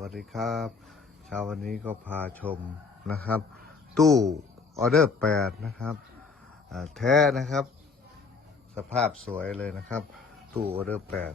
วัสดีครับเช้าวันนี้ก็พาชมนะครับ ตู้ออเดอร์แปดนะครับแท้นะครับ สภาพสวยเลยนะครับ ตู้ออเดอร์แปด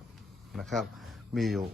นะครับ มีอยู่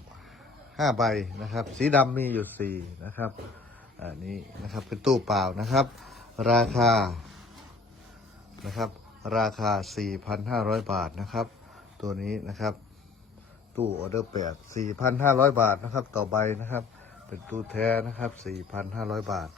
ห้าใบนะครับ สีดำมีอยู่สี่นะครับอันนี้นะครับเป็นตู้เปล่านะครับ ราคานะครับ ราคา 4,500 บาทนะครับ ตัวนี้นะครับ ตู้ออเดอร์แปด4,500บาทนะครับ ต่อใบนะครับ เป็นตู้แท้นะครับ4,500บาท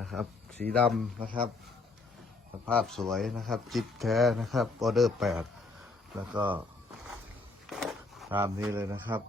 นะครับ สีดำนะครับสภาพสวยนะครับ จิบแท้นะครับออเดอร์แปดแล้วก็ ตามนี้เลยนะครับ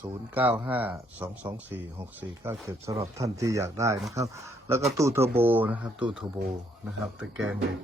ศูนย์เก้าห้าสองสองสี่หกสี่เก้าเจ็ดสำหรับท่านที่อยากได้นะครับ แล้วก็ตู้เทอร์โบนะครับ ตู้เทอร์โบนะครับตะแกรงเหล็ก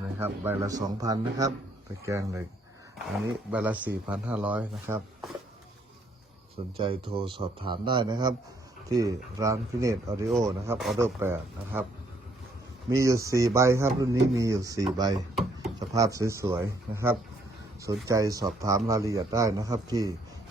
นนี้ครับ ใบละสองพันนะครับตะแกรงเหล็ก อันนี้ใบละสี่พันห้าร้อยนะครับ สนใจโทรสอบถามได้นะครับ ที่ร้านพิเนตออดิโอนะครับออเดอร์แปดนะครับ มีอยู่สี่ใบครับรุ่นนี้มีอยู่สี่ใบ สภาพสวยๆนะครับ สนใจสอบถามรายละเอียดได้นะครับที่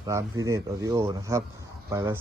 ร้านพิเนตออดิโอนะครับใบละ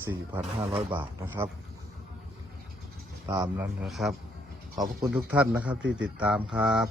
4,500บาทนะครับ ตามนั้นนะครับ ขอบคุณทุกท่านนะครับที่ติดตามครับ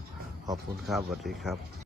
ขอบคุณครับสวัสดีครับ